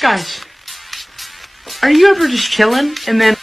Guys, are you ever just chilling and then